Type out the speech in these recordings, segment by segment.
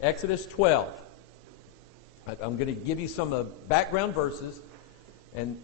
Exodus 12. I- I'm going to give you some uh, background verses. And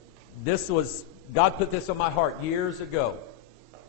this was, God put this on my heart years ago.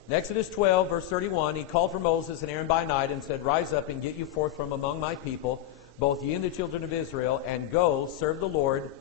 In Exodus 12, verse 31, he called for Moses and Aaron by night and said, Rise up and get you forth from among my people, both ye and the children of Israel, and go serve the Lord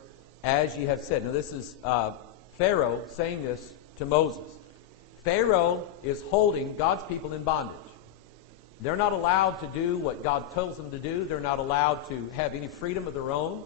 as ye have said. Now, this is uh, Pharaoh saying this to Moses. Pharaoh is holding God's people in bondage. They're not allowed to do what God tells them to do. They're not allowed to have any freedom of their own.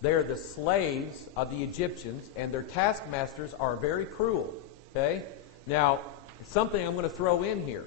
They are the slaves of the Egyptians, and their taskmasters are very cruel. Okay? Now, something I'm going to throw in here.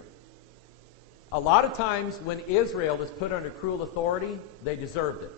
A lot of times when Israel is put under cruel authority, they deserved it.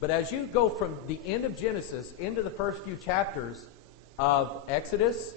But as you go from the end of Genesis into the first few chapters of Exodus,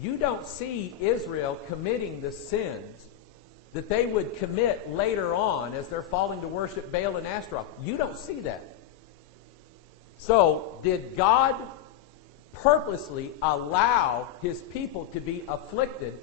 you don't see Israel committing the sins that they would commit later on as they're falling to worship Baal and Ashtaroth. You don't see that. So, did God purposely allow his people to be afflicted,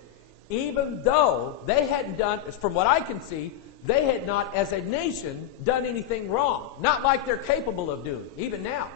even though they hadn't done, from what I can see, they had not, as a nation, done anything wrong. Not like they're capable of doing, even now.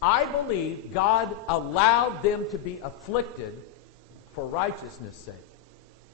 I believe God allowed them to be afflicted for righteousness' sake.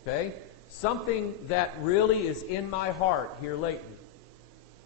Okay? Something that really is in my heart here lately.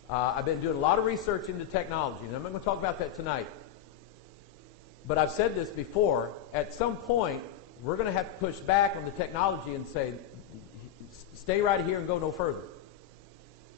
Uh, I've been doing a lot of research into technology, and I'm not going to talk about that tonight. But I've said this before. At some point, we're going to have to push back on the technology and say, stay right here and go no further.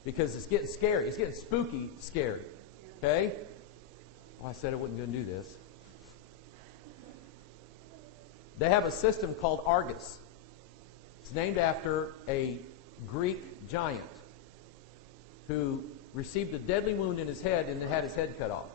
Because it's getting scary. It's getting spooky scary. Okay? Oh, I said I wasn't going to do this. They have a system called Argus. It's named after a Greek giant who received a deadly wound in his head and had his head cut off.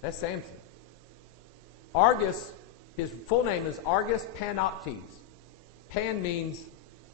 That's Samson. Argus, his full name is Argus Panoptes. Pan means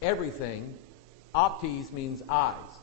everything, optes means eyes.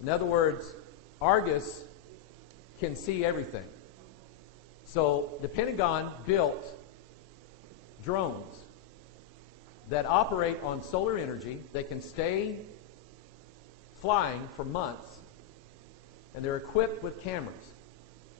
In other words, Argus can see everything. So the Pentagon built drones that operate on solar energy. They can stay flying for months, and they're equipped with cameras.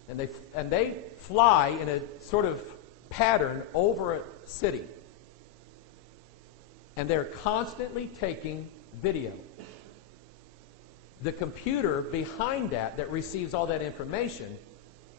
And they, and they fly in a sort of pattern over a city. And they're constantly taking video. The computer behind that, that receives all that information,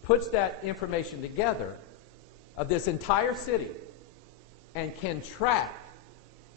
puts that information together of this entire city and can track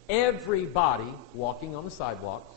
everybody walking on the sidewalks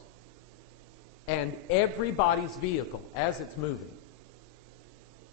and everybody's vehicle as it's moving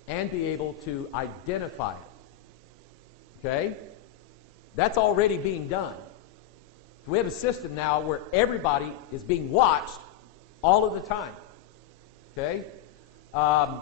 and be able to identify it. Okay? That's already being done. We have a system now where everybody is being watched all of the time. Okay? Um,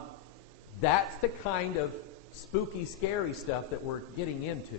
that's the kind of spooky, scary stuff that we're getting into.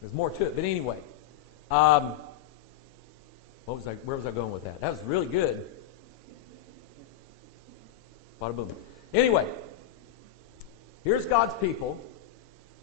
There's more to it. But anyway, um, what was I, where was I going with that? That was really good. Bada boom. Anyway, here's God's people.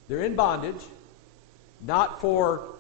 They're in bondage, not for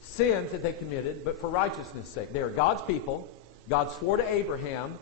sins that they committed, but for righteousness' sake. They are God's people. God swore to Abraham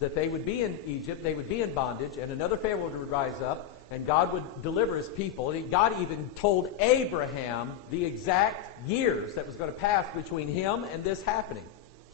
that they would be in Egypt, they would be in bondage, and another Pharaoh would rise up, and God would deliver his people. God even told Abraham the exact years that was going to pass between him and this happening.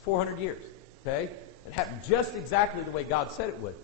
It's 400 years. Okay? It happened just exactly the way God said it would.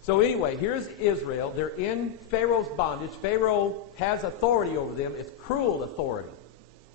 So anyway, here's Israel. They're in Pharaoh's bondage. Pharaoh has authority over them. It's cruel authority.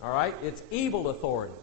All right? It's evil authority.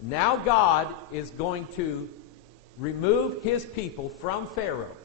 Now God is going to remove his people from Pharaoh.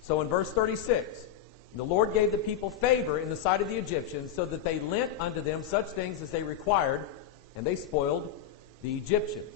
So in verse 36, the Lord gave the people favor in the sight of the Egyptians, so that they lent unto them such things as they required, and they spoiled the Egyptians.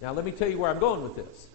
Now, let me tell you where I'm going with this.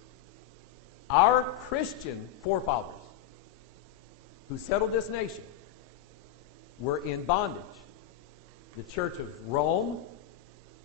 Our Christian forefathers who settled this nation were in bondage. The Church of Rome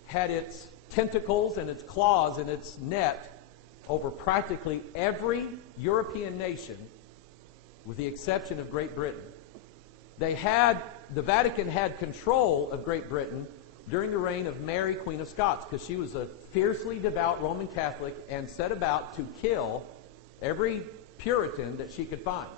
had its tentacles and its claws and its net over practically every European nation with the exception of Great Britain. They had, the Vatican had control of Great Britain during the reign of Mary, Queen of Scots, because she was a fiercely devout Roman Catholic and set about to kill every Puritan that she could find.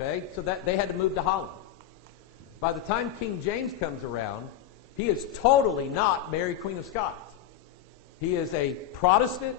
Okay? So that they had to move to Holland. By the time King James comes around, he is totally not Mary Queen of Scots. He is a Protestant,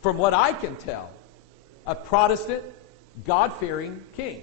from what I can tell, a Protestant, God fearing king.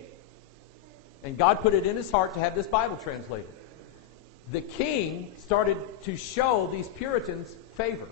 And God put it in his heart to have this Bible translated. The king started to show these Puritans favor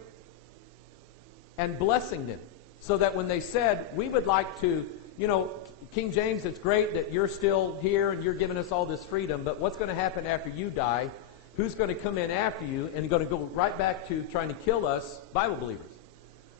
and blessing them. So that when they said, We would like to, you know, King James, it's great that you're still here and you're giving us all this freedom, but what's going to happen after you die? Who's going to come in after you and going to go right back to trying to kill us, Bible believers?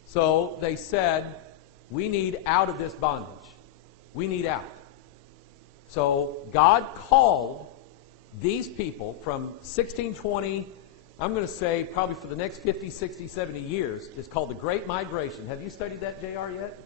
So they said, We need out of this bondage. We need out. So God called these people from 1620, I'm going to say probably for the next 50, 60, 70 years, it's called the Great Migration. Have you studied that, JR, yet?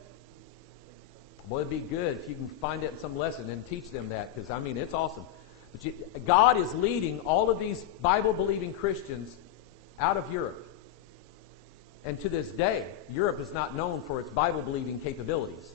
Boy, it'd be good if you can find it in some lesson and teach them that, because, I mean, it's awesome. But you, God is leading all of these Bible believing Christians out of Europe. And to this day, Europe is not known for its Bible believing capabilities.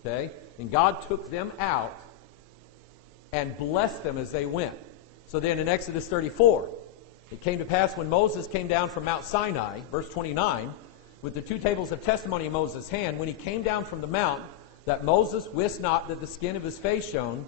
Okay? And God took them out and blessed them as they went. So then in Exodus 34, it came to pass when Moses came down from Mount Sinai, verse 29, with the two tables of testimony in Moses' hand, when he came down from the mount, that Moses wist not that the skin of his face shone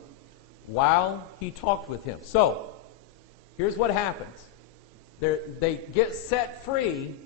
while he talked with him. So, here's what happens They're, they get set free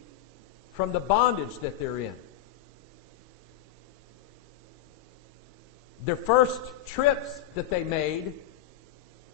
from the bondage that they're in. Their first trips that they made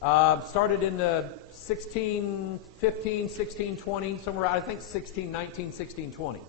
uh, started in the 16, 15, 16, 20, somewhere, I think 16, 19, 16, 20.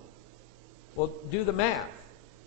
Well, do the math.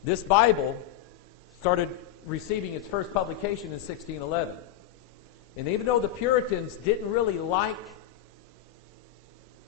This Bible started receiving its first publication in 1611. And even though the Puritans didn't really like,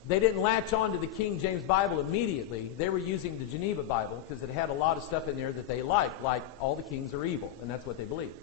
they didn't latch on to the King James Bible immediately, they were using the Geneva Bible because it had a lot of stuff in there that they liked, like all the kings are evil, and that's what they believed.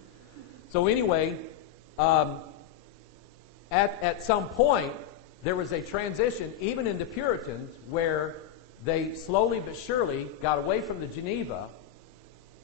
So, anyway, um, at, at some point, there was a transition, even in the Puritans, where they slowly but surely got away from the Geneva.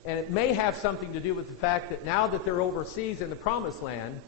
And it may have something to do with the fact that now that they're overseas in the Promised Land,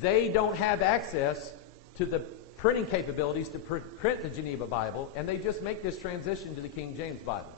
they don't have access to the printing capabilities to pr- print the Geneva Bible, and they just make this transition to the King James Bible.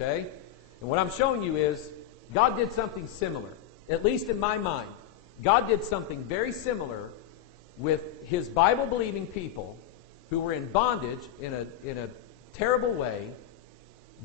Okay? And what I'm showing you is God did something similar, at least in my mind. God did something very similar with his Bible believing people who were in bondage in a, in a terrible way.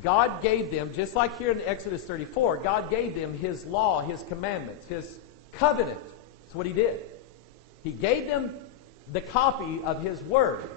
God gave them, just like here in Exodus 34, God gave them his law, his commandments, his covenant. That's what he did. He gave them the copy of his word.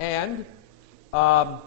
And um,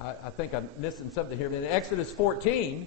I, I think I'm missing something here. In Exodus 14,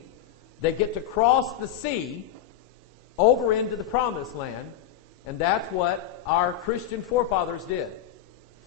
they get to cross the sea over into the promised land and that's what our Christian forefathers did.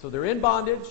So they're in bondage.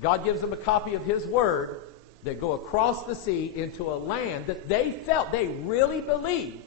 God gives them a copy of His Word. They go across the sea into a land that they felt, they really believed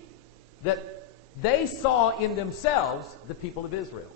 that they saw in themselves the people of Israel.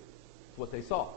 That's what they saw.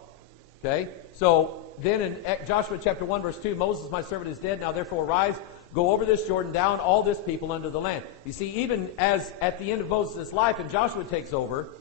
Okay? So then in Joshua chapter 1, verse 2, Moses, my servant, is dead. Now therefore arise, go over this Jordan, down all this people under the land. You see, even as at the end of Moses' life and Joshua takes over,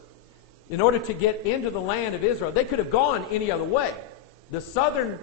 in order to get into the land of Israel. They could have gone any other way. The southern,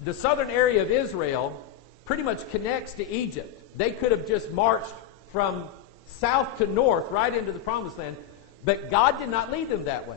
the southern area of Israel pretty much connects to Egypt. They could have just marched from south to north right into the promised land, but God did not lead them that way.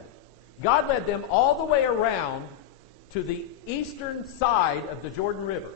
God led them all the way around to the eastern side of the Jordan River.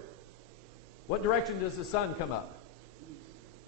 What direction does the sun come up?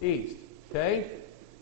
East. Okay?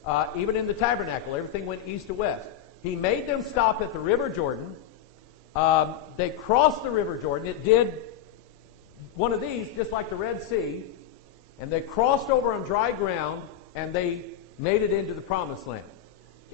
Uh, even in the tabernacle, everything went east to west. He made them stop at the River Jordan. Um, they crossed the River Jordan. It did one of these, just like the Red Sea, and they crossed over on dry ground and they made it into the promised land.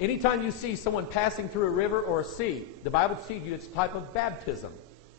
Anytime you see someone passing through a river or a sea, the Bible teaches you it's a type of baptism.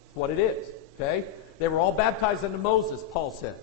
It's what it is. Okay? They were all baptized under Moses, Paul said.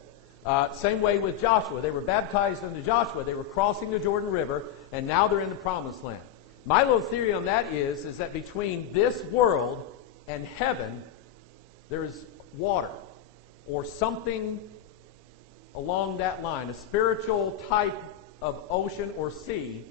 Uh, same way with Joshua. They were baptized under Joshua. They were crossing the Jordan River, and now they're in the promised land. My little theory on that is, is that between this world and heaven, there's water or something along that line, a spiritual type of ocean or sea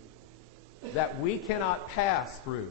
that we cannot pass through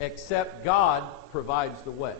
except God provides the way.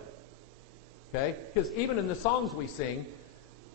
Okay? Because even in the songs we sing,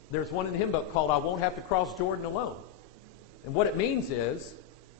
there's one in the hymn book called I Won't Have to Cross Jordan Alone. And what it means is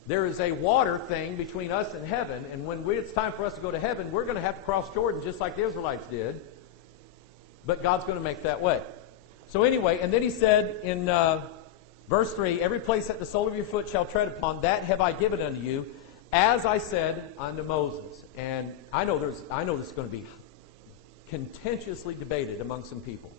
there is a water thing between us and heaven, and when we, it's time for us to go to heaven, we're going to have to cross Jordan just like the Israelites did. But God's going to make that way. So, anyway, and then he said in uh, verse 3 Every place that the sole of your foot shall tread upon, that have I given unto you, as I said unto Moses. And I know, there's, I know this is going to be contentiously debated among some people.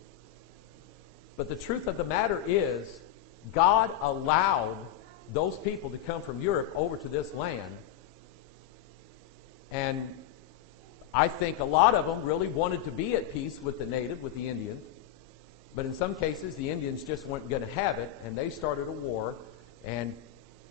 But the truth of the matter is, God allowed those people to come from Europe over to this land. And I think a lot of them really wanted to be at peace with the native, with the Indian. But in some cases, the Indians just weren't going to have it, and they started a war. And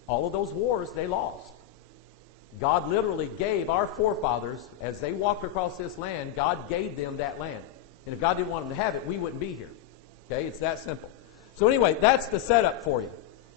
all of those wars, they lost. God literally gave our forefathers, as they walked across this land, God gave them that land. And if God didn't want them to have it, we wouldn't be here. Okay? It's that simple. So, anyway, that's the setup for you.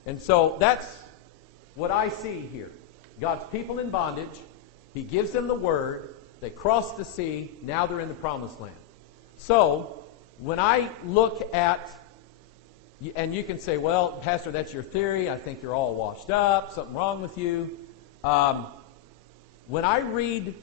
And so that's what I see here. God's people in bondage. He gives them the word. They cross the sea. Now they're in the promised land. So, when I look at, and you can say, well, Pastor, that's your theory. I think you're all washed up. Something wrong with you. Um, when I read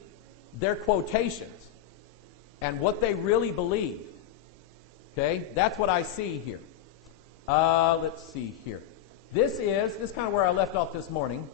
their quotations and what they really believe, okay, that's what I see here. Uh, let's see here. This is, this is kind of where I left off this morning.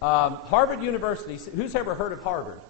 Um, Harvard University, who's ever heard of Harvard?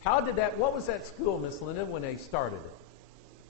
How did that, what was that school, Miss Linda, when they started it?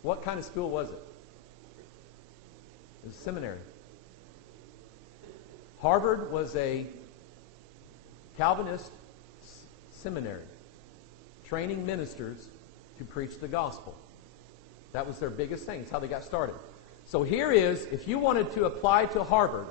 What kind of school was it? It was a seminary. Harvard was a Calvinist seminary, training ministers to preach the gospel. That was their biggest thing. It's how they got started. So here is, if you wanted to apply to Harvard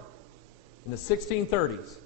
in the 1630s,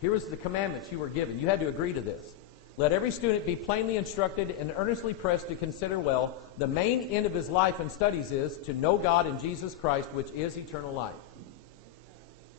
here was the commandments you were given. You had to agree to this. Let every student be plainly instructed and earnestly pressed to consider well the main end of his life and studies is to know God in Jesus Christ, which is eternal life.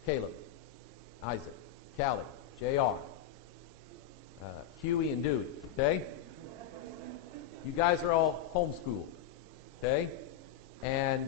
Caleb, Isaac, Callie, J.R., uh, Huey, and Dewey. Okay? You guys are all homeschooled. Okay? And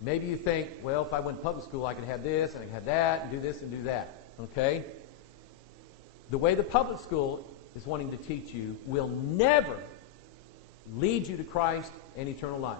maybe you think, well, if I went to public school, I could have this and I could have that and do this and do that. Okay? The way the public school is wanting to teach you will never lead you to Christ and eternal life.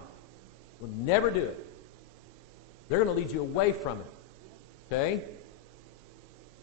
Will never do it. They're going to lead you away from it. Okay?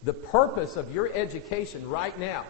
The purpose of your education right now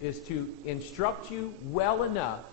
is to instruct you well enough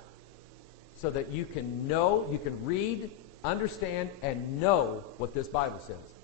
so that you can know, you can read, understand, and know what this Bible says.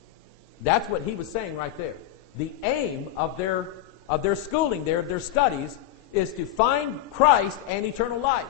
That's what he was saying right there. The aim of their, of their schooling there, of their studies, is to find Christ and eternal life.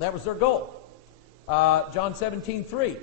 That was their goal. Uh, John 17, 3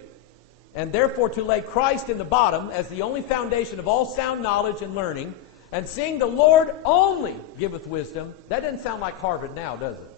and therefore to lay Christ in the bottom as the only foundation of all sound knowledge and learning, and seeing the Lord only giveth wisdom. That doesn't sound like Harvard now, does it?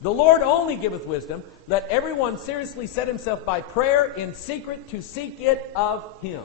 The Lord only giveth wisdom. Let everyone seriously set himself by prayer in secret to seek it of him.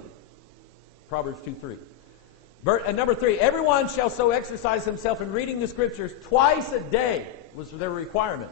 Proverbs 2 3. And uh, number three, everyone shall so exercise himself in reading the scriptures twice a day, was their requirement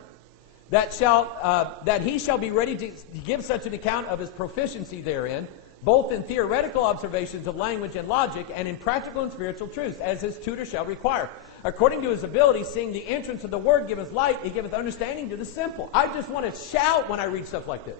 that, shall, uh, that he shall be ready to, to give such an account of his proficiency therein, both in theoretical observations of language and logic, and in practical and spiritual truths, as his tutor shall require. According to his ability, seeing the entrance of the word giveth light, it giveth understanding to the simple. I just want to shout when I read stuff like this.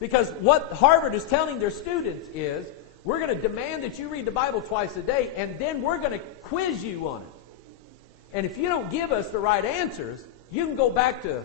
Because what Harvard is telling their students is, we're going to demand that you read the Bible twice a day, and then we're going to quiz you on it. And if you don't give us the right answers, you can go back to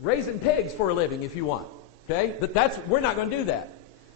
raising pigs for a living if you want. Okay? But that's we're not going to do that.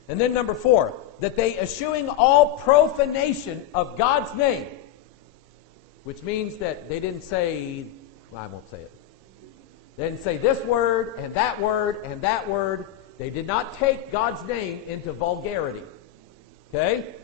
And then number four, that they eschewing all profanation of God's name. Which means that they didn't say, well, I won't say it. They didn't say this word and that word and that word. They did not take God's name into vulgarity. Okay?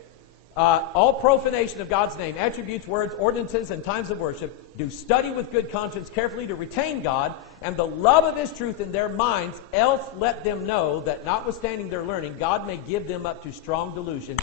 uh, all profanation of God's name, attributes, words, ordinances, and times of worship, do study with good conscience carefully to retain God and the love of His truth in their minds, else let them know that notwithstanding their learning, God may give them up to strong delusion,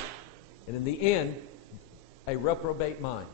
and in the end, a reprobate mind.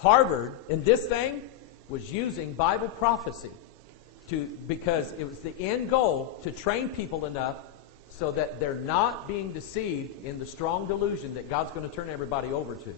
Harvard, in this thing, was using Bible prophecy to, because it was the end goal to train people enough so that they're not being deceived in the strong delusion that God's going to turn everybody over to.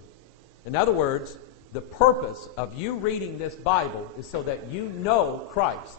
In other words, the purpose of you reading this Bible is so that you know Christ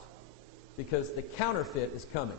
because the counterfeit is coming.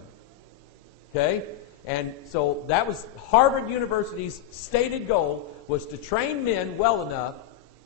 Okay? And so that was Harvard University's stated goal was to train men well enough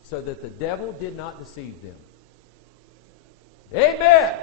so that the devil did not deceive them. Amen.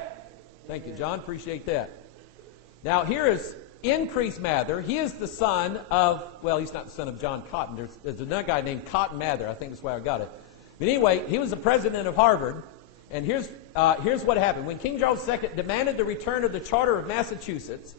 Thank you, John. Appreciate that. Now, here is Increase Mather. He is the son of, well, he's not the son of John Cotton. There's, there's another guy named Cotton Mather. I think that's why I got it. But anyway, he was the president of Harvard. And here's, uh, here's what happened. When King Charles II demanded the return of the Charter of Massachusetts,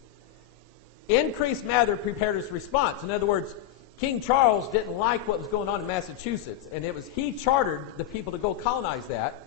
Increase Mather prepared his response. In other words, King Charles didn't like what was going on in Massachusetts, and it was he chartered the people to go colonize that.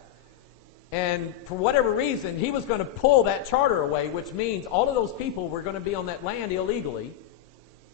And for whatever reason, he was going to pull that charter away, which means all of those people were going to be on that land illegally.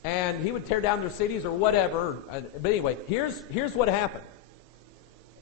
And he would tear down their cities or whatever. But anyway, here's, here's what happened.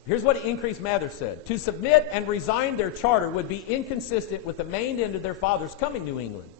Here's what Increase Mather said. To submit and resign their charter would be inconsistent with the main end of their fathers coming to England.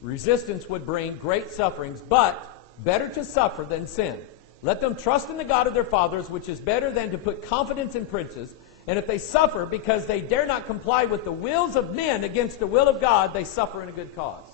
Resistance would bring great sufferings, but better to suffer than sin. Let them trust in the God of their fathers, which is better than to put confidence in princes. And if they suffer because they dare not comply with the wills of men against the will of God, they suffer in a good cause.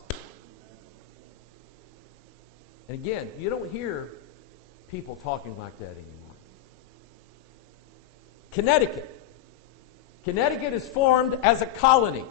And again, you don't hear people talking like that anymore. Connecticut. Connecticut is formed as a colony.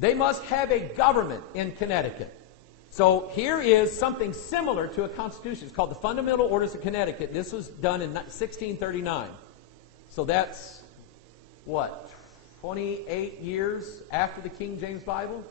They must have a government in Connecticut. So here is something similar to a constitution. It's called the Fundamental Orders of Connecticut. This was done in 1639. So that's what, 28 years after the King James Bible?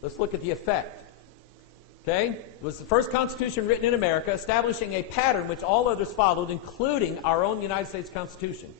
Let's look at the effect. Okay? It was the first constitution written in America, establishing a pattern which all others followed, including our own United States Constitution.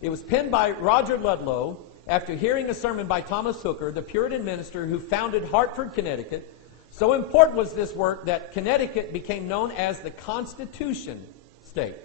It was penned by Roger Ludlow after hearing a sermon by Thomas Hooker, the Puritan minister who founded Hartford, Connecticut. So important was this work that Connecticut became known as the Constitution State.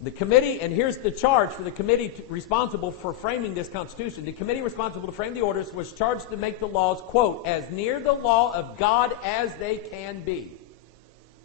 The committee, and here's the charge for the committee responsible for framing this Constitution. The committee responsible to frame the orders was charged to make the laws, quote, as near the law of God as they can be.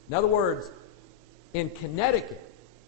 In other words, in Connecticut,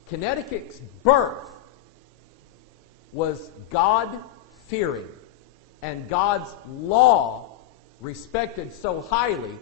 Connecticut's birth was God fearing and God's law respected so highly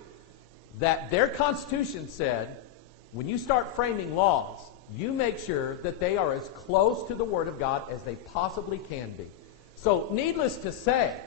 that their Constitution said when you start framing laws, you make sure that they are as close to the Word of God as they possibly can be. So, needless to say,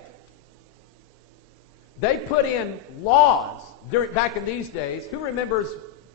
they put in laws during, back in these days. Who remembers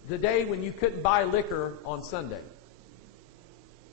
the day when you couldn't buy liquor on Sunday?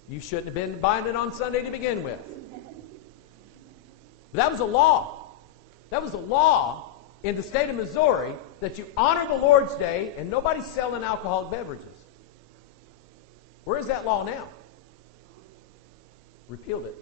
You shouldn't have been buying it on Sunday to begin with. But that was a law. That was a law in the state of Missouri that you honor the Lord's Day and nobody's selling alcoholic beverages. Where is that law now? Repealed it.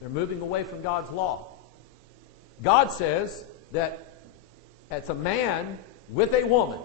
They're moving away from God's law. God says that it's a man with a woman.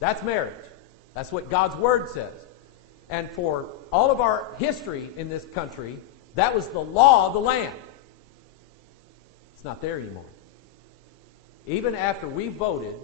That's marriage. That's what God's Word says. And for all of our history in this country, that was the law of the land. It's not there anymore. Even after we voted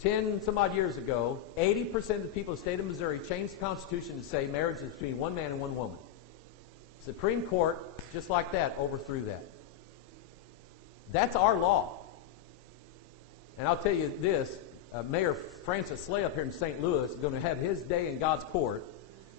10 some odd years ago, 80% of the people of the state of Missouri changed the Constitution to say marriage is between one man and one woman. Supreme Court, just like that, overthrew that. That's our law. And I'll tell you this uh, Mayor Francis Slay up here in St. Louis is going to have his day in God's court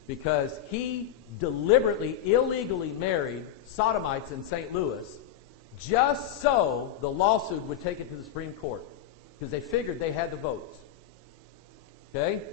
because he deliberately, illegally married sodomites in St. Louis just so the lawsuit would take it to the Supreme Court because they figured they had the votes. Okay?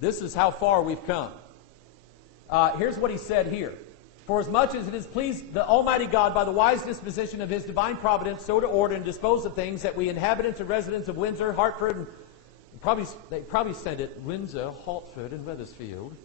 This is how far we've come. Uh, here's what he said here. For as much as it has pleased the Almighty God by the wise disposition of his divine providence so to order and dispose of things that we inhabitants and residents of Windsor, Hartford, and Probably, they probably sent it Windsor, Hartford, and Wethersfield.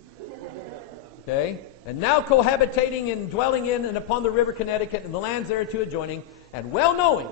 Okay? And now cohabitating and dwelling in and upon the river Connecticut and the lands thereto adjoining, and well knowing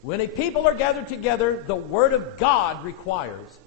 when a people are gathered together, the Word of God requires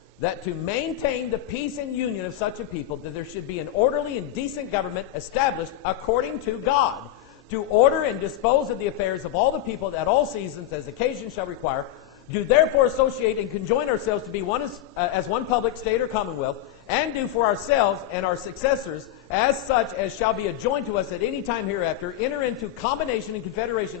that to maintain the peace and union of such a people, that there should be an orderly and decent government established according to God, to order and dispose of the affairs of all the people at all seasons as occasion shall require, do therefore associate and conjoin ourselves to be one as, uh, as one public state or commonwealth, and do for ourselves and our successors as such as shall be adjoined to us at any time hereafter, enter into combination and confederation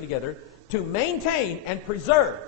together to maintain and preserve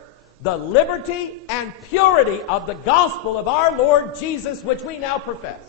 the liberty and purity of the gospel of our Lord Jesus, which we now profess.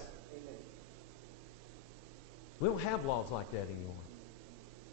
We don't have laws like that anymore.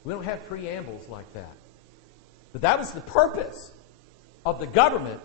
We don't have preambles like that. But that was the purpose of the government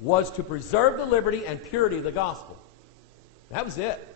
was to preserve the liberty and purity of the gospel. That was it.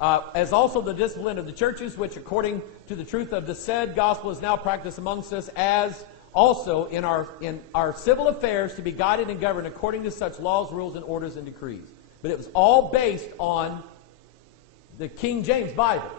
Uh, as also the discipline of the churches, which according to the truth of the said gospel is now practiced amongst us, as also in our, in our civil affairs to be guided and governed according to such laws, rules, and orders and decrees. But it was all based on the King James Bible.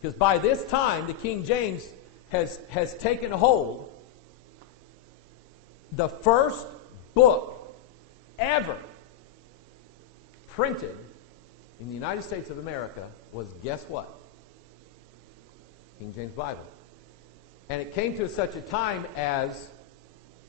Because by this time, the King James has, has taken hold. The first book ever printed in the United States of America was guess what? King James Bible. And it came to such a time as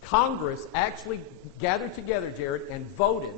Congress actually gathered together, Jared, and voted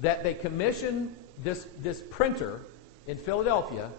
that they commissioned this, this printer in Philadelphia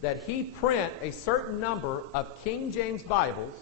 that he print a certain number of King James Bibles.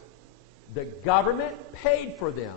The government paid for them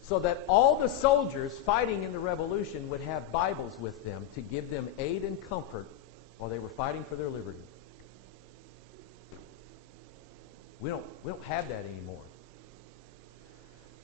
so that all the soldiers fighting in the revolution would have Bibles with them to give them aid and comfort while they were fighting for their liberty. We don't, we don't have that anymore.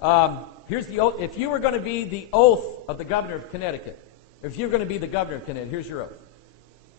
Um, here's the oath. If you were going to be the oath of the governor of Connecticut, if you're going to be the governor of Connecticut, here's your oath.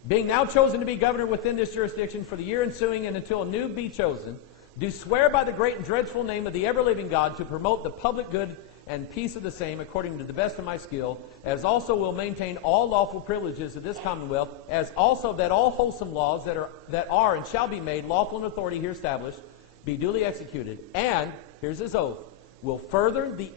Being now chosen to be governor within this jurisdiction for the year ensuing and until a new be chosen, do swear by the great and dreadful name of the ever living God to promote the public good and peace of the same according to the best of my skill, as also will maintain all lawful privileges of this commonwealth, as also that all wholesome laws that are, that are and shall be made lawful and authority here established be duly executed, and, here's his oath, will further the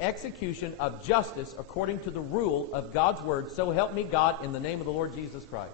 execution of justice according to the rule of God's word. So help me God in the name of the Lord Jesus Christ.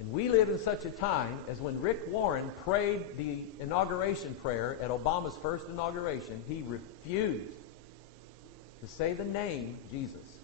And we live in such a time as when Rick Warren prayed the inauguration prayer at Obama's first inauguration, he refused to say the name Jesus.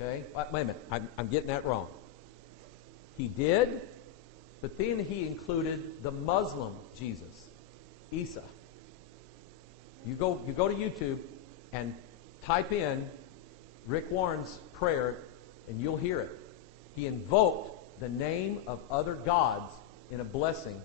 Okay? Uh, wait a minute. I'm, I'm getting that wrong. He did, but then he included the Muslim Jesus, Isa. You go, you go to YouTube and type in Rick Warren's prayer, and you'll hear it. He invoked the name of other gods in a blessing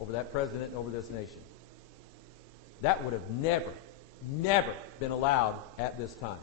over that president and over this nation. That would have never, never been allowed at this time.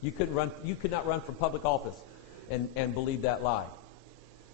You, couldn't run, you could not run for public office and, and believe that lie.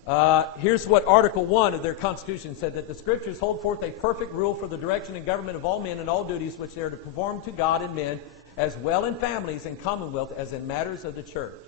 Uh, here's what Article 1 of their Constitution said that the Scriptures hold forth a perfect rule for the direction and government of all men and all duties which they are to perform to God and men, as well in families and commonwealth as in matters of the church.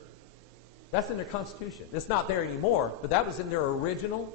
That's in their Constitution. It's not there anymore, but that was in their original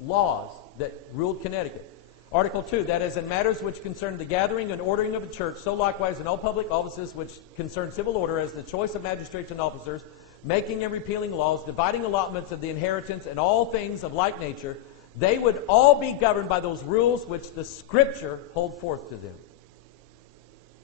laws that ruled Connecticut. Article 2, that is, in matters which concern the gathering and ordering of a church, so likewise in all public offices which concern civil order, as the choice of magistrates and officers, making and repealing laws, dividing allotments of the inheritance, and all things of like nature, they would all be governed by those rules which the Scripture hold forth to them.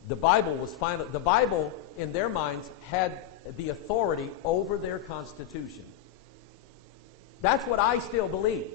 The Bible was final. The Bible, in their minds, had the authority over their constitution. That's what I still believe.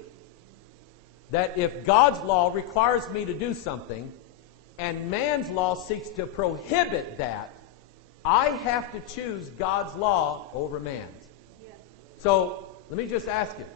That if God's law requires me to do something, and man's law seeks to prohibit that, I have to choose God's law over man's. So let me just ask you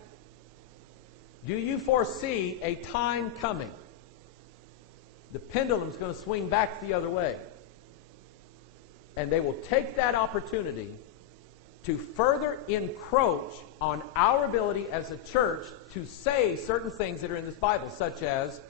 Do you foresee a time coming? The pendulum's going to swing back the other way. And they will take that opportunity to further encroach on our ability as a church to say certain things that are in this Bible, such as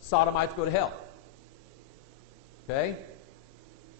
Sodomites go to hell. Okay?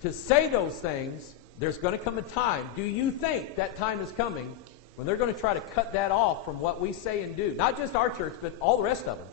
To say those things there's going to come a time. Do you think that time is coming when they're going to try to cut that off from what we say and do? Not just our church, but all the rest of them.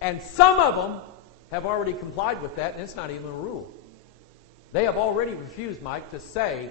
And some of them have already complied with that, and it's not even a rule. They have already refused, Mike, to say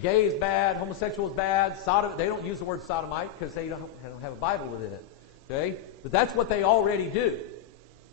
gay is bad, homosexual is bad, sodom. They don't use the word sodomite because they don't, they don't have a Bible within it. Okay? But that's what they already do.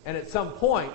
And at some point,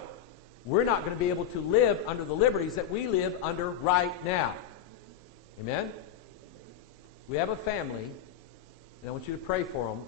we're not going to be able to live under the liberties that we live under right now. Amen? We have a family, and I want you to pray for them.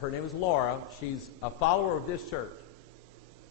Her name is Laura. She's a follower of this church.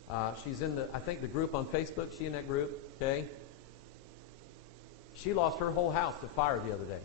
Uh, she's in the, I think, the group on Facebook. She in that group, okay? She lost her whole house to fire the other day.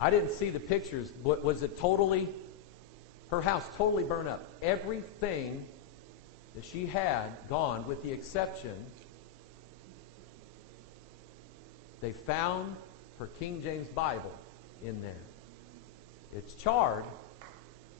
I didn't see the pictures, but was it totally, her house totally burned up. Everything that she had gone, with the exception, they found her King James Bible in there. It's charred,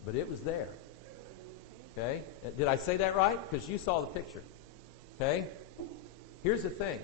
but it was there. Okay? Did I say that right? Because you saw the picture. Okay? Here's the thing.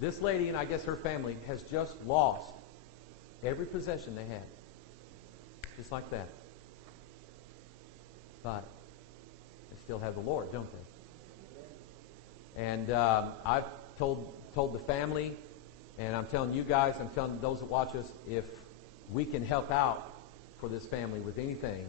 This lady and I guess her family has just lost every possession they had. Just like that. But they still have the Lord, don't they? And um, I've told, told the family, and I'm telling you guys, I'm telling those that watch us, if we can help out for this family with anything,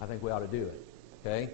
I think we ought to do it. Okay?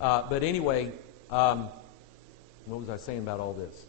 Uh, but anyway, um, what was I saying about all this?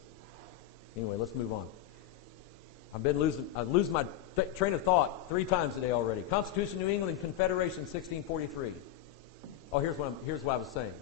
Anyway, let's move on. I've been losing, I lose my th- train of thought three times today already. Constitution, of New England Confederation, 1643. Oh, here's what, I'm, here's what I was saying.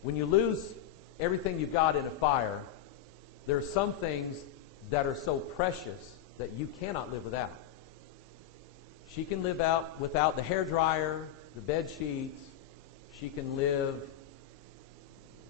When you lose everything you've got in a fire, there are some things that are so precious that you cannot live without. She can live out without the hair dryer, the bed sheets. She can live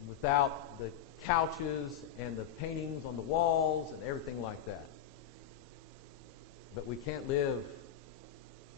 without the couches and the paintings on the walls and everything like that. But we can't live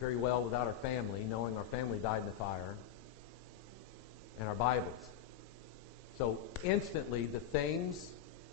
very well without our family, knowing our family died in the fire, and our Bibles. So instantly, the things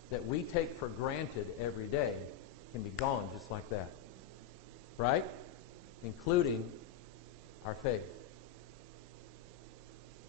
that we take for granted every day can be gone just like that. Right? Including our faith.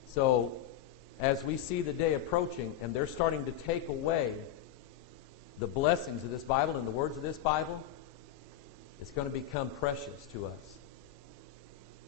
So, as we see the day approaching and they're starting to take away the blessings of this Bible and the words of this Bible, it's going to become precious to us.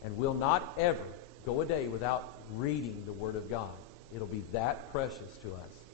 And we'll not ever go a day without reading the Word of God. It'll be that precious to us.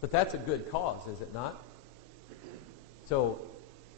But that's a good cause, is it not? So,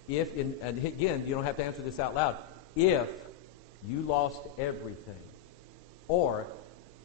if, in, and again, you don't have to answer this out loud. If you lost everything, or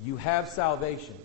you have salvation,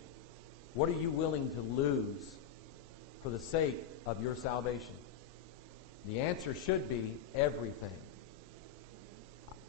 what are you willing to lose for the sake of your salvation? The answer should be everything.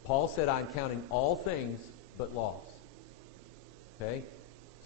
Paul said, I'm counting all things but loss. Okay?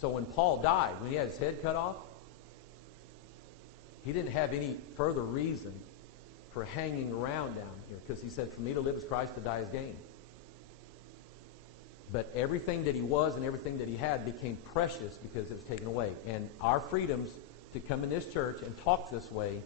So when Paul died, when he had his head cut off, he didn't have any further reason for hanging around down here because he said, For me to live is Christ, to die is gain. But everything that he was and everything that he had became precious because it was taken away. And our freedoms to come in this church and talk this way,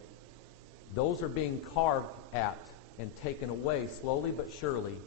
those are being carved at and taken away slowly but surely.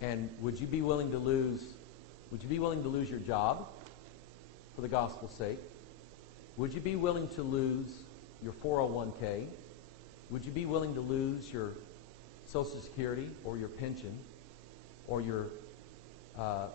And would you be willing to lose would you be willing to lose your job? for the gospel's sake? Would you be willing to lose your 401k? Would you be willing to lose your Social Security or your pension or your uh,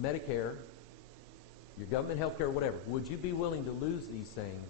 Medicare, your government health care, whatever? Would you be willing to lose these things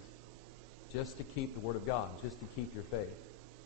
just to keep the Word of God, just to keep your faith?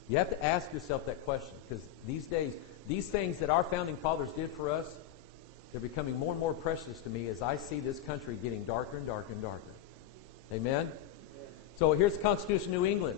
You have to ask yourself that question because these days, these things that our founding fathers did for us, they're becoming more and more precious to me as I see this country getting darker and darker and darker. Amen? So here's the Constitution of New England.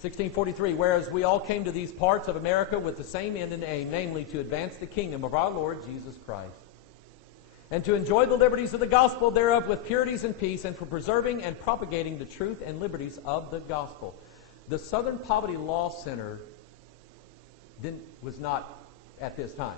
1643, whereas we all came to these parts of America with the same end and aim, namely to advance the kingdom of our Lord Jesus Christ, and to enjoy the liberties of the gospel thereof with purities and peace, and for preserving and propagating the truth and liberties of the gospel. The Southern Poverty Law Center was not at this time.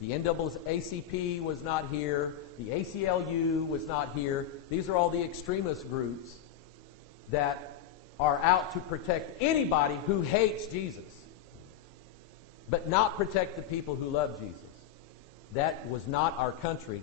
The NAACP was not here. The ACLU was not here. These are all the extremist groups that are out to protect anybody who hates Jesus, but not protect the people who love Jesus. That was not our country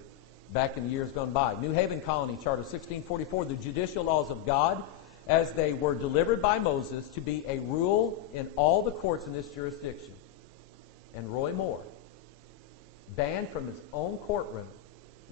back in the years gone by. New Haven Colony Charter 1644, the judicial laws of God as they were delivered by Moses to be a rule in all the courts in this jurisdiction. And Roy Moore, banned from his own courtroom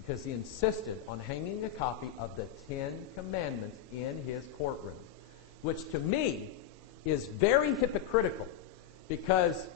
because he insisted on hanging a copy of the Ten Commandments in his courtroom, which to me is very hypocritical because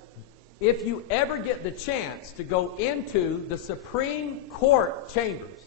if you ever get the chance to go into the Supreme Court chambers,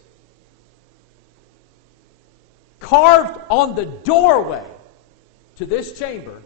carved on the doorway to this chamber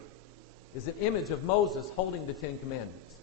is an image of Moses holding the Ten Commandments.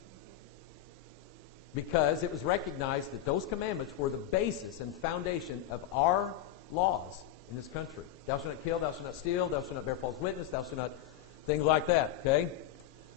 Because it was recognized that those commandments were the basis and foundation of our laws in this country. Thou shalt not kill, thou shalt not steal, thou shalt not bear false witness, thou shalt not, things like that, okay?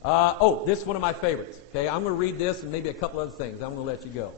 Uh, oh, this is one of my favorites, okay? I'm going to read this and maybe a couple other things. I'm going to let you go.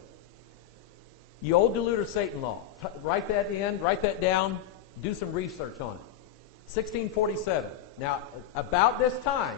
The old deluder Satan law. T- write that in, write that down, do some research on it. 1647. Now, about this time,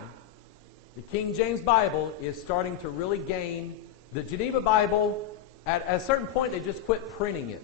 the King James Bible is starting to really gain the Geneva Bible. At, at a certain point, they just quit printing it,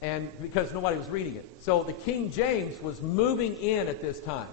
and because nobody was reading it. So the King James was moving in at this time,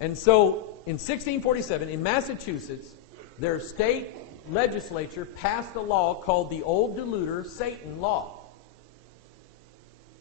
and so in 1647 in Massachusetts, their state legislature passed a law called the Old Deluder Satan Law.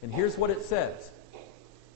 And here's what it says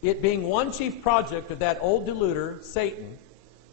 It being one chief project of that old deluder, Satan,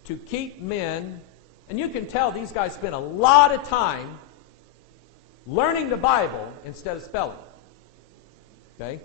to keep men, and you can tell these guys spent a lot of time learning the Bible instead of spelling. Okay?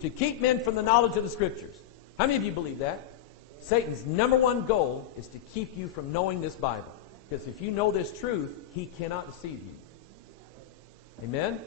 To keep men from the knowledge of the Scriptures. How many of you believe that? Satan's number one goal is to keep you from knowing this Bible. Because if you know this truth, he cannot deceive you. Amen?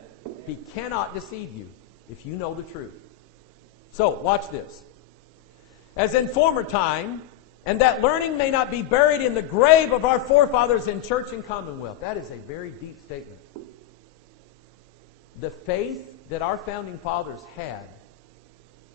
He cannot deceive you if you know the truth. So, watch this. As in former time, and that learning may not be buried in the grave of our forefathers in church and commonwealth. That is a very deep statement. The faith that our founding fathers had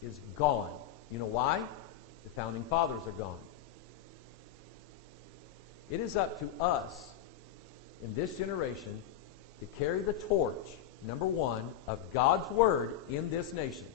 is gone. You know why? The founding fathers are gone. It is up to us in this generation to carry the torch number one, of God's Word in this nation.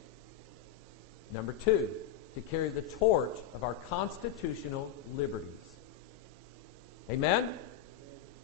Number two, to carry the torch of our constitutional liberties. Amen?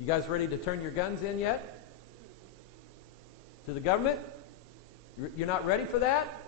You guys ready to turn your guns in yet? To the government? You're not ready for that?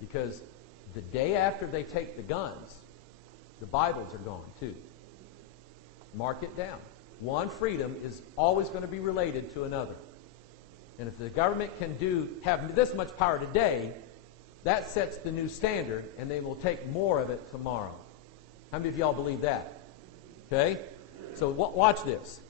Because the day after they take the guns, the Bibles are gone too. Mark it down. One freedom is always going to be related to another. And if the government can do have this much power today, that sets the new standard, and they will take more of it tomorrow. How many of y'all believe that? Okay? So watch this.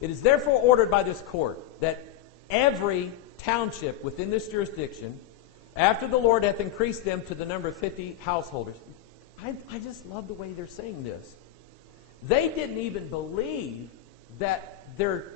It is therefore ordered by this court that every township within this jurisdiction, after the Lord hath increased them to the number of 50 householders. I, I just love the way they're saying this. They didn't even believe that their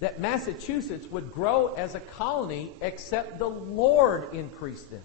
that Massachusetts would grow as a colony except the Lord increased them.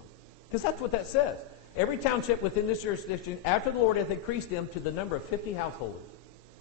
Because that's what that says. Every township within this jurisdiction, after the Lord hath increased them to the number of 50 householders.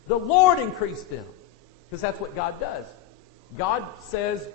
The Lord increased them. Because that's what God does. God says,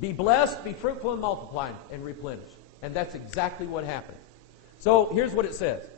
be blessed, be fruitful, and multiply, and replenish. And that's exactly what happened. So here's what it says.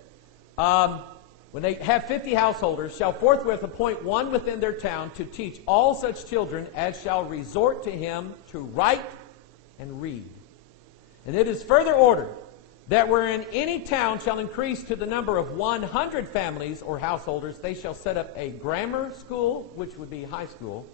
Um, when they have fifty householders, shall forthwith appoint one within their town to teach all such children as shall resort to him to write and read. And it is further ordered that wherein any town shall increase to the number of 100 families or householders, they shall set up a grammar school, which would be high school,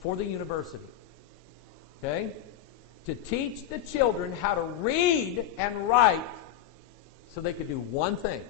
for the university. Okay? To teach the children how to read and write so they could do one thing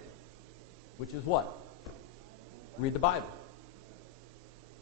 which is what? Read the Bible.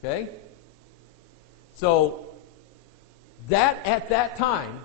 Okay? So, that at that time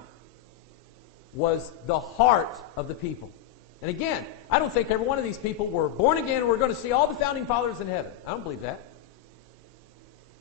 was the heart of the people. And again, I don't think every one of these people were born again and we're going to see all the founding fathers in heaven. I don't believe that.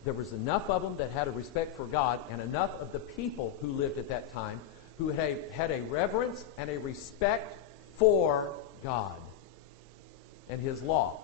There was enough of them that had a respect for God and enough of the people who lived at that time who had a, had a reverence and a respect for God and His law.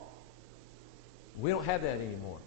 We don't have that anymore.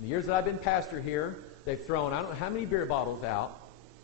In the years that I've been pastor here, they've thrown I don't know how many beer bottles out,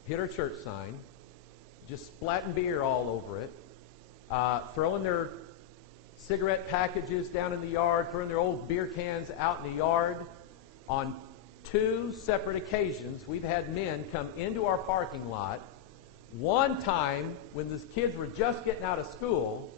hit our church sign, just splatting beer all over it, uh, throwing their cigarette packages down in the yard, throwing their old beer cans out in the yard. On two separate occasions, we've had men come into our parking lot. One time, when the kids were just getting out of school,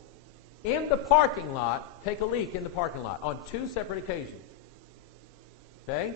in the parking lot, take a leak in the parking lot on two separate occasions. Okay?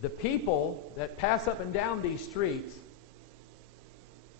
The people that pass up and down these streets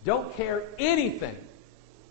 don't care anything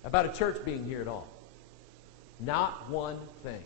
about a church being here at all. Not one thing.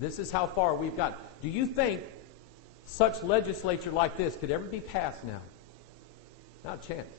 This is how far we've got. Do you think such legislature like this could ever be passed now? Not a chance.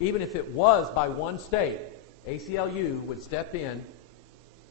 Even if it was by one state, ACLU would step in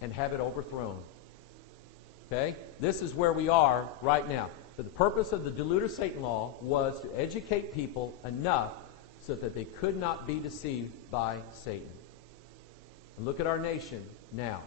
and have it overthrown. Okay? This is where we are right now. So the purpose of the Deluder Satan law was to educate people enough so that they could not be deceived by Satan. And look at our nation now.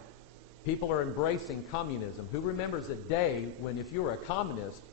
People are embracing communism. Who remembers a day when if you were a communist,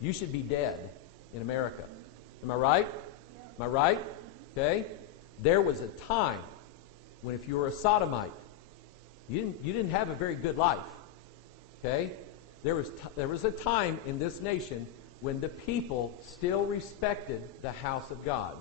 you should be dead in America? Am I right? Am I right? Okay? There was a time when if you were a sodomite, you didn't, you didn't have a very good life. Okay? There was, there was a time in this nation when the people still respected the house of God,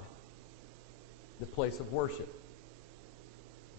the place of worship.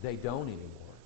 They don't anymore.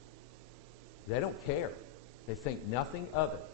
They don't care. They think nothing of it.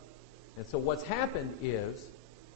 And so what's happened is,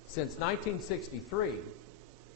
since 1963, the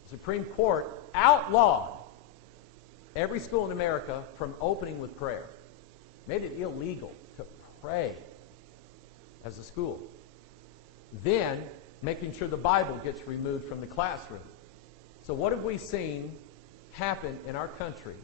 Supreme Court outlawed every school in America from opening with prayer. Made it illegal to pray as a school. Then, making sure the Bible gets removed from the classroom. So what have we seen happen in our country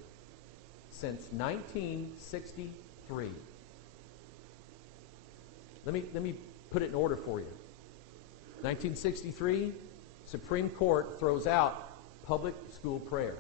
since 1963? Let me, let me put it in order for you. 1963, Supreme Court throws out public school prayer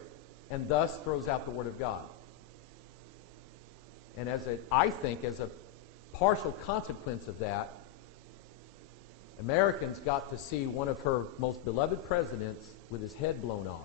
and thus throws out the Word of God. And as a, I think, as a partial consequence of that, Americans got to see one of her most beloved presidents with his head blown off.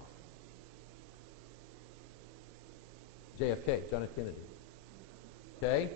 JFK, John F. Kennedy. Okay?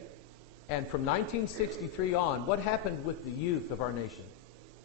And from 1963 on, what happened with the youth of our nation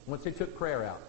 once they took prayer out?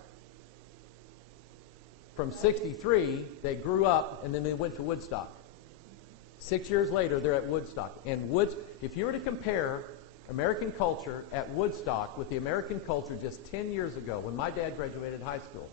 From 63, they grew up and then they went to Woodstock. Six years later, they're at Woodstock. And Woods, if you were to compare American culture at Woodstock with the American culture just 10 years ago when my dad graduated high school,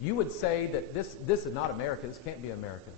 you would say that this, this is not America. This can't be America.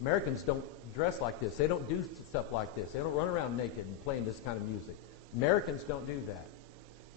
Americans don't dress like this. They don't do stuff like this. They don't run around naked and playing this kind of music. Americans don't do that.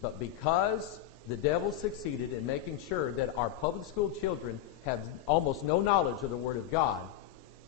But because the devil succeeded in making sure that our public school children have almost no knowledge of the Word of God,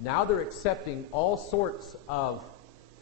now they're accepting all sorts of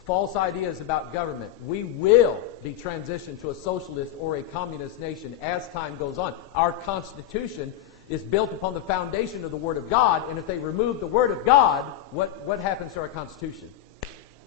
false ideas about government. We will be transitioned to a socialist or a communist nation as time goes on. Our Constitution is built upon the foundation of the Word of God, and if they remove the Word of God, what, what happens to our Constitution?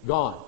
Gone.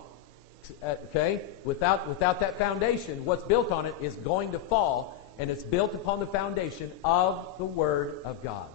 Uh, okay? Without, without that foundation, what's built on it is going to fall, and it's built upon the foundation of the Word of God.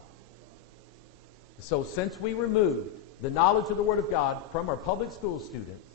So since we removed the knowledge of the Word of God from our public school students,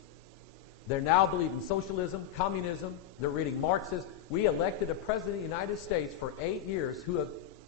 they're now believing socialism, communism, they're reading Marxism. We elected a president of the United States for eight years who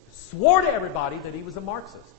swore to everybody that he was a Marxist,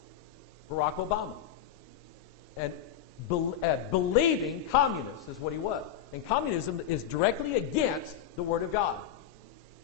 Barack Obama. And be, uh, believing communist is what he was. And communism is directly against the Word of God.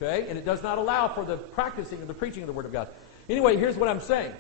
Okay? And it does not allow for the practicing of the preaching of the Word of God. Anyway, here's what I'm saying.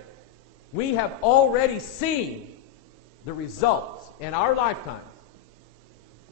We have already seen the results in our lifetimes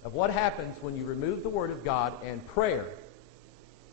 of what happens when you remove the Word of God and prayer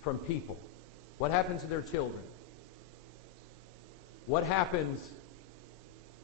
from people. What happens to their children? What happens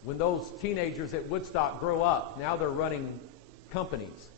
when those teenagers at Woodstock grow up? Now they're running companies.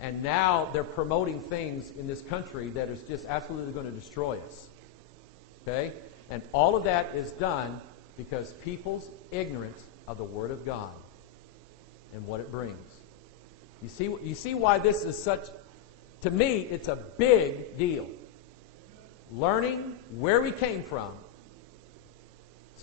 And now they're promoting things in this country that is just absolutely going to destroy us. Okay? And all of that is done because people's ignorance of the Word of God and what it brings. You see, you see why this is such, to me, it's a big deal. Learning where we came from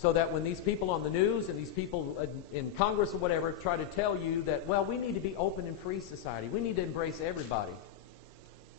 so that when these people on the news and these people in Congress or whatever try to tell you that, well, we need to be open and free society, we need to embrace everybody.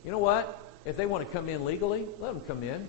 You know what? If they want to come in legally, let them come in.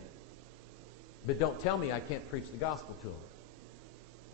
But don't tell me I can't preach the gospel to them.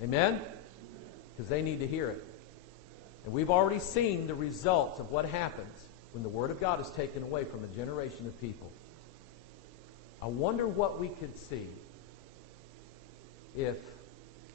Amen? Because they need to hear it. And we've already seen the results of what happens when the Word of God is taken away from a generation of people. I wonder what we could see if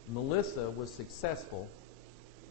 Melissa was successful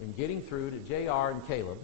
in getting through to JR and Caleb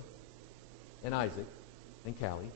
and Isaac and Callie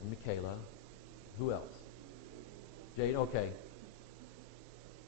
and Michaela. Who else? Jade, okay.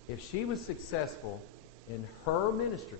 If she was successful in her ministry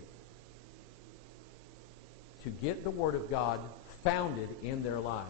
to get the Word of God founded in their lives,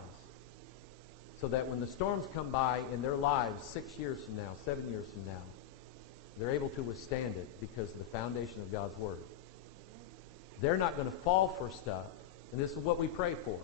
so that when the storms come by in their lives six years from now, seven years from now, they're able to withstand it because of the foundation of God's Word. They're not going to fall for stuff, and this is what we pray for.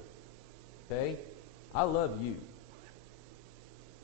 Okay? I love you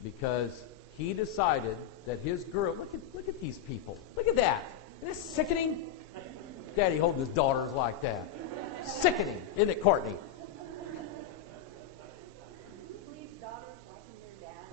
because he decided that his girl, look at, look at these people. Look at that. Isn't this sickening? Daddy holding his daughters like that. Sickening, isn't it, Courtney?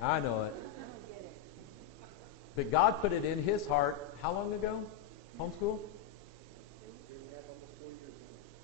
I know it. But God put it in his heart how long ago? Homeschool?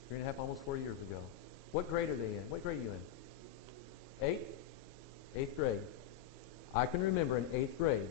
Three and a half, almost four years ago. What grade are they in? What grade are you in? Eight? Eighth grade. I can remember in eighth grade,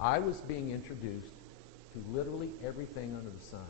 I was being introduced to literally everything under the sun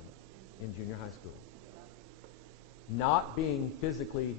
in junior high school. Not being physically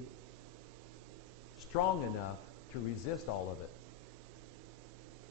strong enough to resist all of it.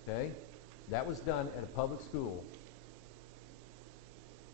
Okay? That was done at a public school.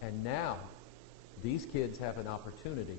And now, these kids have an opportunity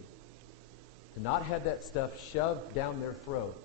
to not have that stuff shoved down their throat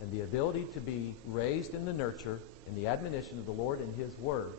and the ability to be raised in the nurture and the admonition of the Lord and His Word.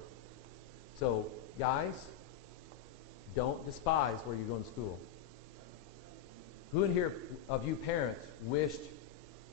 So, guys, don't despise where you're going to school. Who in here of you parents wished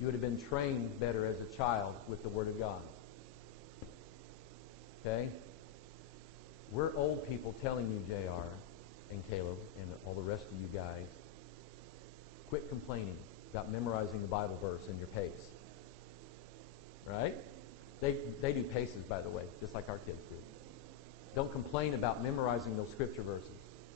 you would have been trained better as a child with the Word of God? Okay? We're old people telling you, JR and Caleb and all the rest of you guys, quit complaining about memorizing the Bible verse in your pace. Right? They, they do paces, by the way, just like our kids do. Don't complain about memorizing those scripture verses.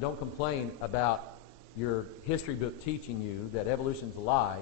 Don't complain about your history book teaching you that evolution's a lie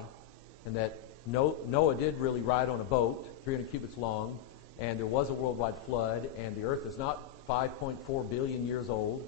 and that Noah did really ride on a boat, 300 cubits long, and there was a worldwide flood, and the earth is not 5.4 billion years old.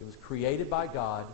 It was created by God,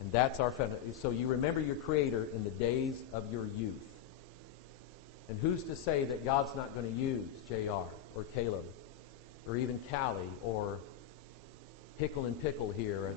and that's our foundation. So you remember your Creator in the days of your youth. And who's to say that God's not going to use J.R. or Caleb or even Callie or Pickle and Pickle here?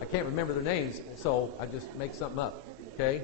I, I can't remember their names, so I just make something up. Okay?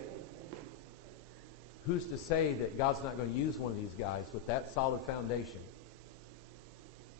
Who's to say that God's not going to use one of these guys with that solid foundation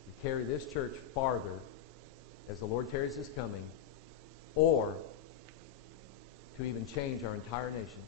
to carry this church farther as the Lord carries his coming or to even change our entire nation?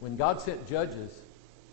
When God sent judges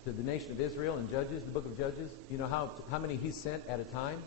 to the nation of Israel and judges, the book of Judges, you know how, how many he sent at a time?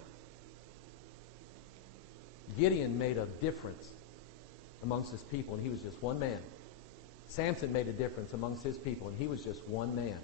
Gideon made a difference amongst his people, and he was just one man. Samson made a difference amongst his people, and he was just one man.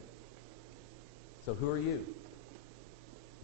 So who are you?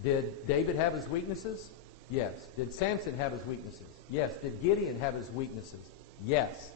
Did David have his weaknesses? Yes. Did Samson have his weaknesses? Yes. Did Gideon have his weaknesses? Yes.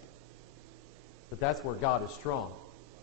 But that's where God is strong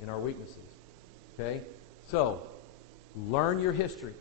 in our weaknesses. Okay? So, learn your history.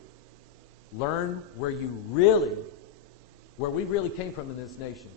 Learn where you really, where we really came from in this nation.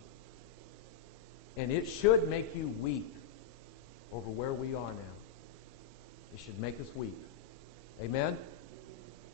And it should make you weep over where we are now. It should make us weep. Amen?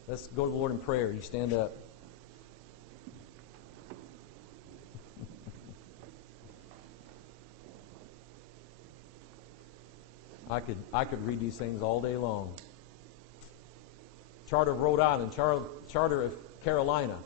Let's go to the Lord in prayer. You stand up. I could, I could read these things all day long. Charter of Rhode Island, Char- Charter of Carolina.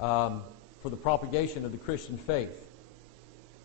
Um, for the propagation of the Christian faith.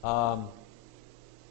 Um,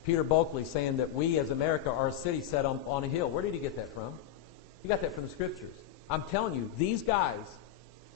Peter Bulkeley saying that we as America are a city set on, on a hill. Where did he get that from? He got that from the scriptures. I'm telling you, these guys,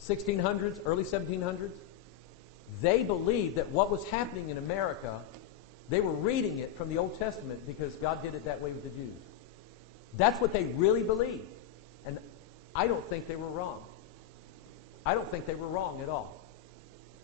1600s, early 1700s, they believed that what was happening in America, they were reading it from the Old Testament because God did it that way with the Jews. That's what they really believed. And I don't think they were wrong. I don't think they were wrong at all.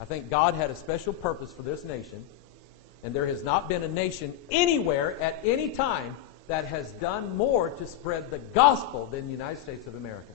I think God had a special purpose for this nation, and there has not been a nation anywhere at any time that has done more to spread the gospel than the United States of America.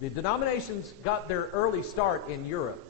The denominations got their early start in Europe.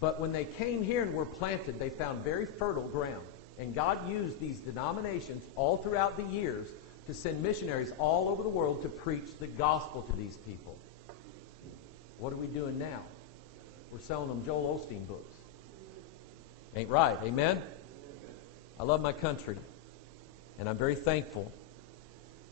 But when they came here and were planted, they found very fertile ground. And God used these denominations all throughout the years to send missionaries all over the world to preach the gospel to these people. What are we doing now? We're selling them Joel Osteen books. Ain't right. Amen? I love my country. And I'm very thankful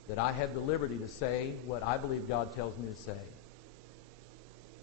that I have the liberty to say what I believe God tells me to say.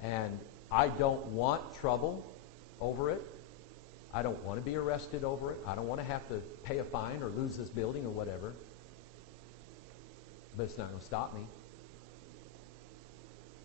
And I don't want trouble over it. I don't want to be arrested over it. I don't want to have to pay a fine or lose this building or whatever. But it's not going to stop me.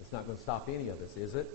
It's not going to stop any of us, is it?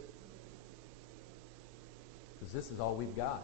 Because this is all we've got.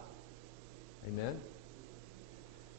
Amen?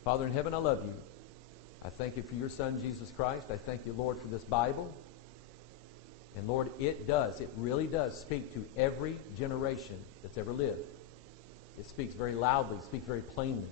Father in heaven, I love you. I thank you for your Son, Jesus Christ. I thank you, Lord, for this Bible. And Lord, it does, it really does speak to every generation that's ever lived. It speaks very loudly, speaks very plainly.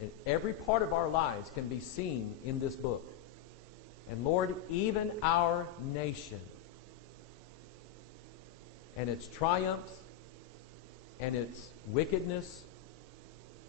And every part of our lives can be seen in this book. And Lord, even our nation and its triumphs and its wickedness,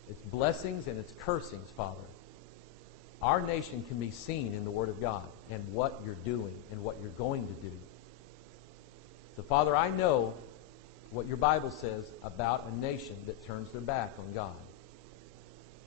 its blessings and its cursings, Father, our nation can be seen in the Word of God and what you're doing and what you're going to do. So, Father, I know what your Bible says about a nation that turns their back on God.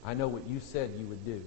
I know what you said you would do.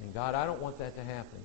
And God, I don't want that to happen.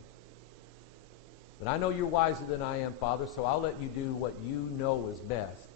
But I know you're wiser than I am, Father, so I'll let you do what you know is best.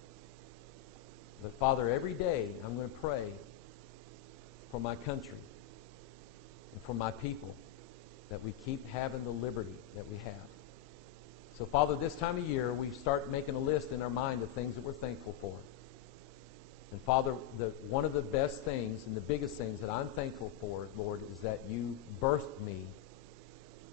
But Father, every day I'm going to pray for my country and for my people that we keep having the liberty that we have. So, Father, this time of year, we start making a list in our mind of things that we're thankful for. And Father, the, one of the best things and the biggest things that I'm thankful for, Lord, is that you birthed me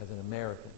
as an American.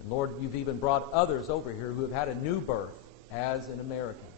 And Lord, you've even brought others over here who have had a new birth as an American.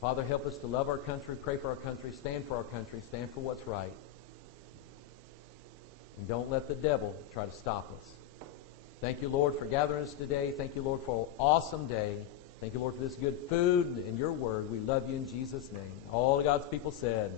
Father, help us to love our country, pray for our country, stand for our country, stand for what's right. And don't let the devil try to stop us. Thank you, Lord, for gathering us today. Thank you, Lord, for an awesome day. Thank you, Lord, for this good food and your word. We love you in Jesus' name. All God's people said,